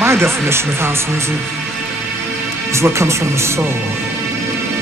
My definition of house music is what comes from the soul.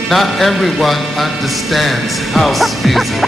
Not everyone understands house music.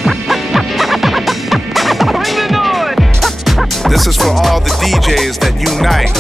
Bring the noise! This is for all the DJs that unite.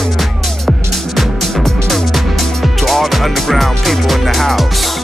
To all the underground people in the house.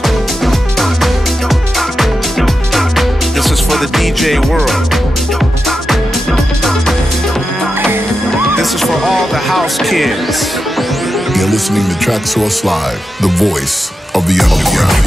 This is for the DJ world. This is for all the house kids. You're listening to Traxsource Live, the voice of the underground.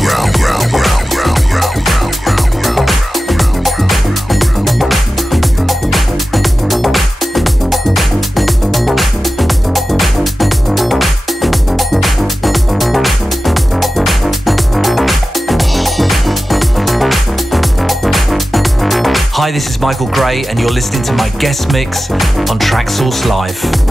Hi, this is Michael Gray, and you're listening to my guest mix on Traxsource Live.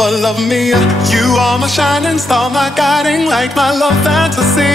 To ever love me. You are my shining star, my guiding light, my love fantasy.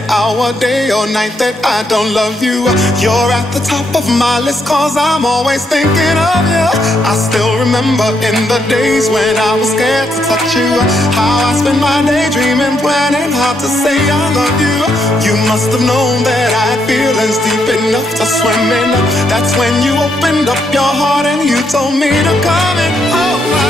Minute, hour, day, or night that I don't love you. You're at the top of my list, cause I'm always thinking of you. I still remember in the days when I was scared to touch you. How I spent my day dreaming, planning how to say I love you. You must have known that I had feelings deep enough to swim in. That's when you opened up your heart and you told me to come in. Oh, my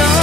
love.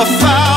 A thousand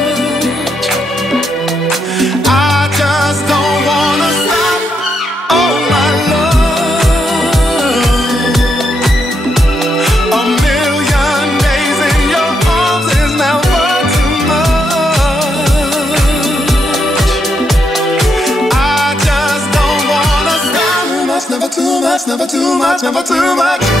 never too much, never too much.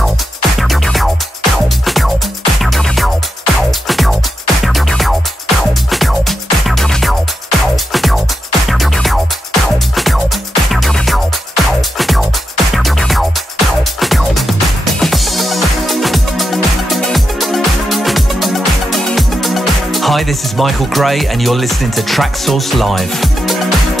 Michael Gray, and you're listening to Traxsource Live.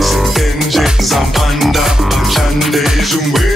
Zumenge, Zampanda, Panchande, Zumwe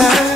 Michael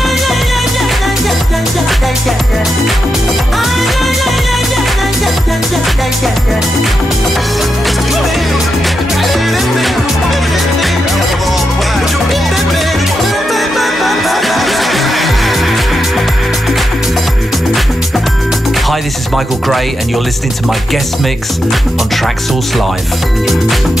you're listening to my guest mix on Traxsource Live.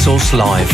Traxsource Live.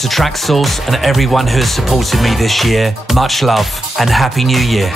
To Traxsource and everyone who has supported me this year. Much love and Happy New Year.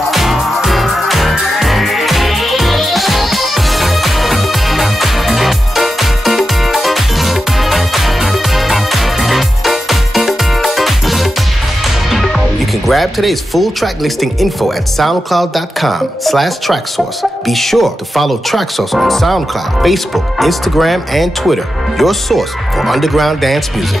You can grab today's full track listing info at soundcloud.com slash traxsource. Be sure to follow Traxsource on SoundCloud, Facebook, Instagram, and Twitter, your source for underground dance music.